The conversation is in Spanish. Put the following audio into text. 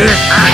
¡Ah!